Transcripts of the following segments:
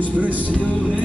expressão.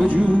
Would you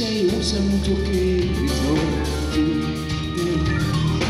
sei un saluto che ritrova più.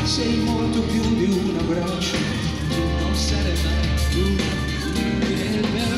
Sei molto più di un abbraccio, tu non sarai mai più utile per me.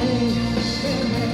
E per me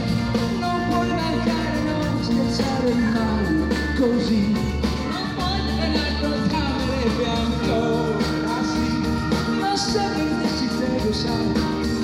non puoi mancare, non scherzare mai così. Non puoi tenere col camere bianco, ah sì. Ma sempre ti prego sai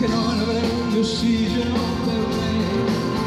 che non avrei ossigeno per me.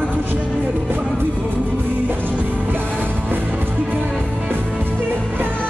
quanto cielo, quanti volumi da spiccare, spiccare, spiccare.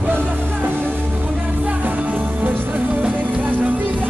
Voglio andare, voglio andare, questa non è casa mia,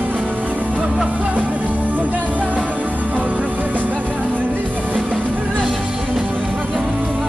voglio andare, voglio andare, oltre questa galleria, Madonna,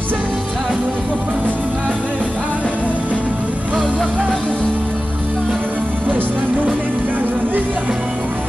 senza nuovo continuare, voglio andare, questa non è casa mia,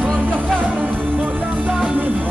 voglio andare,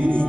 più.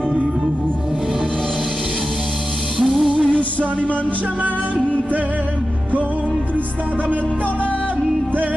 Cuius animanciamente, contristata me dolente,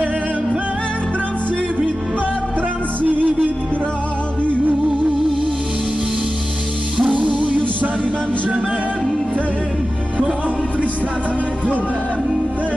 per transibit, per transibit gradius. Cuius animanciamente, contristata me dolente,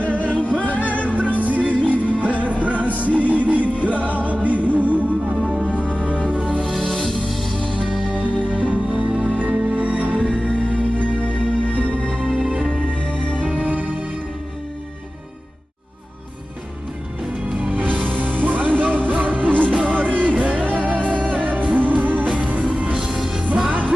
per transibit, per transibit gradius.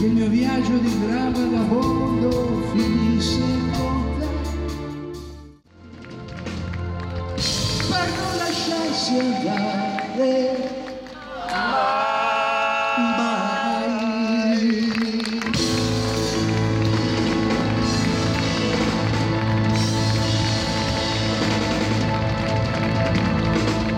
il mio viaggio di vagabondo finisse con te. Per non lasciarsi andare.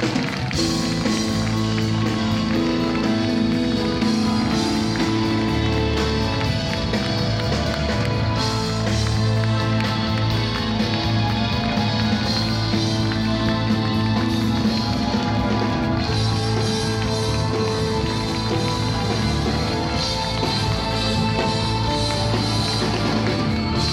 Thank